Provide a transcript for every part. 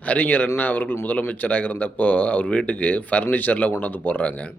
அறிஞர் அண்ணா அவர்கள் முதலமைச்சராக இருந்தப்போ அவர் வீட்டுக்கு ஃபர்னிச்சர்லாம் கொண்டு வந்து போடுறாங்க.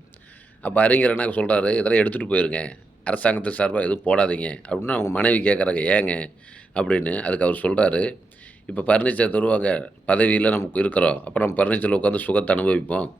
அப்போ அறிஞர் அண்ணா சொல்கிறாரு இதெல்லாம் எடுத்துகிட்டு போயிருங்க. அரசாங்கத்து சார்பாக எதுவும் போடாதீங்க. அப்படின்னு அவங்க மனைவி கேட்குறாங்க ஏங்க? அப்படின்னு அதுக்கு அவர் சொல்கிறாரு இப்போ ஃபர்னிச்சர் தருவாங்க. பதவியில் நமக்கு இருக்கிறோம். அப்புறம் நம்ம ஃபர்னிச்சரில் உட்காந்து சுகத்தை அனுபவிப்போம்.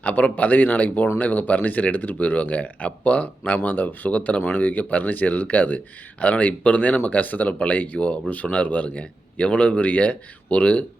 அப்புறம் பதவி நாளைக்கு போகணுன்னா இவங்க ஃபர்னிச்சர் எடுத்துகிட்டு போயிடுவாங்க அப்போ நாம் அந்த சுகத்தை நம்ம அனுபவிக்க ஃபர்னிச்சர் இருக்காது. அதனால் இப்போ இருந்தே நம்ம கஷ்டத்தில் பழகிக்குவோம். அப்படின்னு சொன்னார் பாருங்க. எவ்வளோ பெரிய ஒரு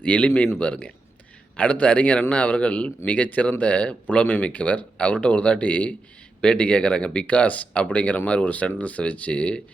எளிமைன்னு பாருங்க. அடுத்து அறிஞர் அண்ணா அவர்கள் மிகச்சிறந்த புலமை மிக்கவர். அவர்கிட்ட ஒரு தாட்டி பேட்டி கேட்குறாங்க பிகாஸ் அப்படிங்கிற மாதிரி ஒரு சென்டென்ஸை வச்சு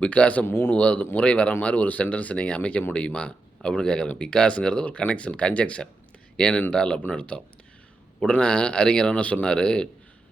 பிகாஸை மூணு முறை வர மாதிரி ஒரு சென்டென்ஸை நீங்கள் அமைக்க முடியுமா? அப்படின்னு கேட்குறாங்க பிகாஸுங்கிறது ஒரு கனெக்ஷன் கன்ஜெக்ஷன் ஏனென்றால் அப்படின்னு அர்த்தம். உடனே அறிஞர் என்ன சொன்னார்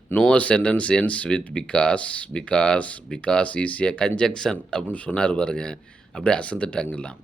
no sentence ends with because because because ஈஸியாக கன்ஜெக்ஷன் அப்படின்னு சொன்னார் பாருங்க. அப்படியே அசந்துட்டாங்கலாம்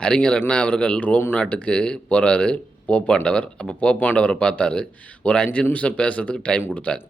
அறிஞர் அண்ணா அவர்கள் ரோம் நாட்டுக்கு போகிறாரு போப்பாண்டவர் அப்போ போப்பாண்டவரை பார்த்தாரு. ஒரு அஞ்சு நிமிஷம் பேசுறதுக்கு டைம் கொடுத்தாங்க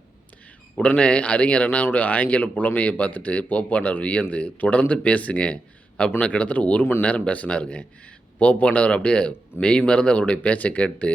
உடனே அறிஞர் அண்ணாவுடைய ஆங்கில புலமையை பார்த்துட்டு போப்பாண்டவர் வியந்து தொடர்ந்து பேசுங்க. அப்படின்னா கிட்டத்தட்ட ஒரு மணி நேரம் பேசினாருங்க. போப்பாண்டவர் அப்படியே மெய் மறந்து அவருடைய பேச்சை கேட்டு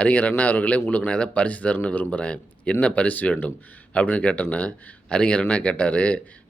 அறிஞர் அண்ணா அவர்களே உங்களுக்கு நான் எதாவது பரிசு தரணும்னு விரும்புகிறேன் என்ன பரிசு வேண்டும்? அப்படின்னு கேட்டேன்னா அறிஞர் அண்ணா கேட்டார்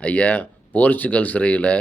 ஐயா போர்ச்சுகல் சிறையில்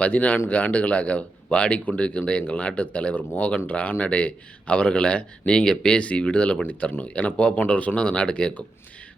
பதினான்கு ஆண்டுகளாக வாடிக்கொண்டிருக்கின்ற எங்கள் நாட்டு தலைவர் மோகன் ரானடே அவர்களை நீங்கள் பேசி விடுதலை பண்ணி தரணும். ஏன்னா போப்பாண்டவர் சொன்னால் அந்த நாடு கேட்கும்.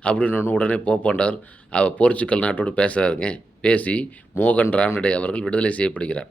அப்படின்னு உடனே போப்பாண்டவர் அவர் போர்ச்சுகல் நாட்டோடு பேசுகிறாருங்க பேசி மோகன் ரானடே அவர்கள் விடுதலை செய்யப்படுகிறார்.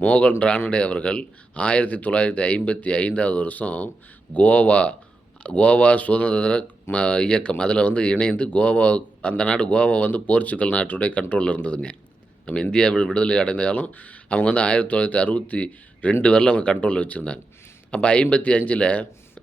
மோகன் ரானடே அவர்கள் ஆயிரத்தி தொள்ளாயிரத்தி ஐம்பத்தி ஐந்தாவது வருஷம் கோவா கோவா சுதந்திர ம இயக்கம். அதில் வந்து இணைந்து கோவா அந்த நாடு கோவா வந்து போர்ச்சுக்கல் நாட்டுடைய கண்ட்ரோலில் இருந்ததுங்க. நம்ம இந்தியா விடுதலை அடைந்தாலும் அவங்க வந்து ஆயிரத்தி தொள்ளாயிரத்தி அறுபத்தி ரெண்டு வரல அவங்க கண்ட்ரோலில் வச்சுருந்தாங்க. அப்போ ஐம்பத்தி அஞ்சில்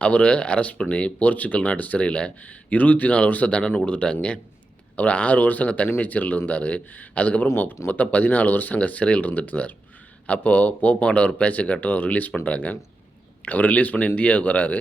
அவர் அரெஸ்ட் பண்ணி போர்ச்சுகல் நாட்டு சிறையில் இருபத்தி நாலு வருஷம் தண்டனை கொடுத்துட்டாங்க. அவர் ஆறு வருஷம் அங்கே தனிமைச் சிறையில் இருந்தார். அதுக்கப்புறம் மொ மொத்தம் பதினாலு வருஷம் அங்கே சிறையில் இருந்துட்டு இருந்தார். அப்போது போப்பாண்டவர் பேச்சை கேட்டு ரிலீஸ் பண்ணுறாங்க அவர் ரிலீஸ் பண்ணி இந்தியாவுக்கு வராரு.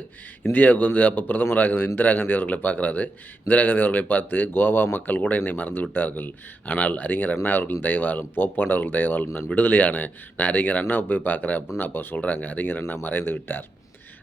இந்தியாவுக்கு வந்து அப்போ பிரதமராக இருந்த இந்திரா காந்தி அவர்களை பார்க்குறாரு. இந்திரா காந்தி அவர்களை பார்த்து கோவா மக்கள் கூட என்னை மறந்து விட்டார்கள். ஆனால் அறிஞர் அண்ணா அவர்களின் தயவாலும் போப்பாண்டவர்கள் தயவாலும் நான் விடுதலையான நான் அறிஞர் அண்ணாவை போய் பார்க்குறேன் அப்படின்னு அப்போ சொல்கிறாங்க அறிஞர் அண்ணா மறைந்து விட்டார்.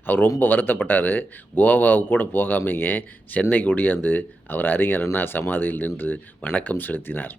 அவர் ரொம்ப வருத்தப்பட்டார். கோவாவுக்கு கூட போகாமைங்க சென்னைக்கு ஒடியாந்து அவர் அறிஞர் அண்ணா சமாதியில் நின்று வணக்கம் செலுத்தினார்.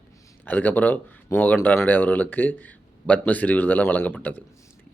அதுக்கப்புறம் மோகன் ரானடே அவர்களுக்கு பத்மஸ்ரீ விருதெல்லாம் வழங்கப்பட்டது.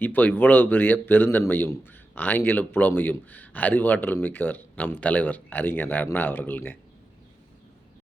இப்போ இவ்வளவு பெரிய பெருந்தன்மையும் ஆங்கில புலமையும் அறிவாற்றல் மிக்கவர் நம் தலைவர் அறிஞர் அண்ணா அவர்களுங்க.